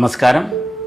നമസ്കാരം.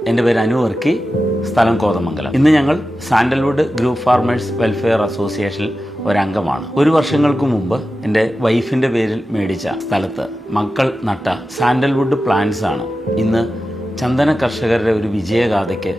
എന്റെ പേര് അനു വർക്കി. സ്ഥലം കോതമംഗലം. ഇന്ന് ഞങ്ങൾ സാൻഡൽവുഡ് ഗ്രൂപ്പ് ഫാർമേഴ്സ് വെൽഫെയർ അസോസിയേഷനിൽ ഒരംഗമാണ്. ഒരു വർഷങ്ങൾക്ക് മുമ്പ് എന്റെ വൈഫിന്റെ പേരിൽ മേടിച്ച സ്ഥലത്ത് മക്കൾ നട്ട സാൻഡൽവുഡ് പ്ലാന്റ്സ് ആണ് ഇന്ന് ചന്ദന കർഷകരുടെ ഒരു വിജയഗാഥയ്ക്ക്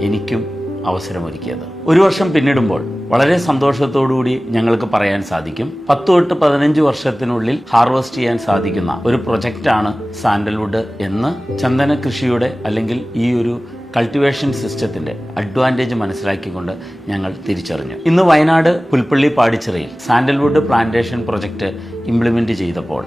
എനിക്കും അവസരമൊരുക്കിയത്. ഒരു വർഷം പിന്നിടുമ്പോൾ വളരെ സന്തോഷത്തോടുകൂടി ഞങ്ങൾക്ക് പറയാൻ സാധിക്കും. പത്ത് തൊട്ട് പതിനഞ്ച് വർഷത്തിനുള്ളിൽ ഹാർവെസ്റ്റ് ചെയ്യാൻ സാധിക്കുന്ന ഒരു പ്രൊജക്റ്റാണ് സാൻഡൽവുഡ് എന്ന് ചന്ദന കൃഷിയുടെ അല്ലെങ്കിൽ ഈ ഒരു കൾട്ടിവേഷൻ സിസ്റ്റത്തിന്റെ അഡ്വാന്റേജ് മനസ്സിലാക്കിക്കൊണ്ട് ഞങ്ങൾ തിരിച്ചറിഞ്ഞു. ഇന്ന് വയനാട് പുൽപ്പള്ളി പാടിച്ചിറയിൽ സാൻഡൽവുഡ് പ്ലാന്റേഷൻ പ്രൊജക്ട് ഇംപ്ലിമെന്റ് ചെയ്തപ്പോൾ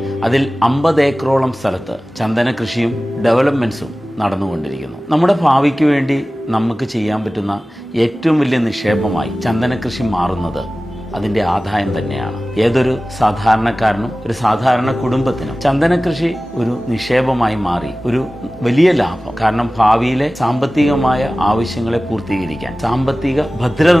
അതിൽ അമ്പത് ഏക്കറോളം സ്ഥലത്ത് ചന്ദന കൃഷിയും ഡെവലപ്മെന്റ്സും നടന്നുകൊണ്ടിരിക്കുന്നു. നമ്മുടെ ഭാവിക്ക് വേണ്ടി നമുക്ക് ചെയ്യാൻ പറ്റുന്ന ഏറ്റവും വലിയ നിക്ഷേപമായി ചന്ദനകൃഷി മാറുന്നത് അതിന്റെ ആദായം തന്നെയാണ്. ഏതൊരു സാധാരണക്കാരനും ഒരു സാധാരണ കുടുംബത്തിനും ചന്ദനകൃഷി ഒരു നിക്ഷേപമായി മാറി ഒരു വലിയ ലാഭം. കാരണം ഭാവിയിലെ സാമ്പത്തികമായ ആവശ്യങ്ങളെ പൂർത്തീകരിക്കാൻ സാമ്പത്തിക ഭദ്രത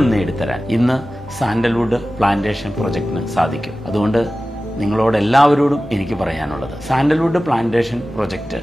നേടിത്തരാൻ ഇന്ന് സാൻഡൽവുഡ് പ്ലാന്റേഷൻ പ്രൊജക്ടിന് സാധിക്കും. അതുകൊണ്ട് നിങ്ങളോട് എല്ലാവരോടും എനിക്ക് പറയാനുള്ളത് sandalwood plantation project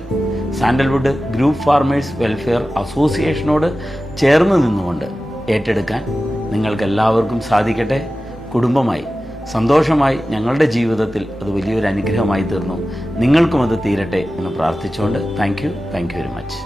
sandalwood group farmers welfare അസോസിയേഷനോട് ചേർന്ന് നിന്നുകൊണ്ട് ഏറ്റെടുക്കാൻ നിങ്ങൾക്ക് എല്ലാവർക്കും സാധിക്കട്ടെ. കുടുംബമായി സന്തോഷമായി ഞങ്ങളുടെ ജീവിതത്തിൽ അത് വലിയൊരു അനുഗ്രഹമായി തീർന്നു. നിങ്ങൾക്കും അത് തീരട്ടെ എന്ന് പ്രാർത്ഥിച്ചുകൊണ്ട് thank you thank you very much.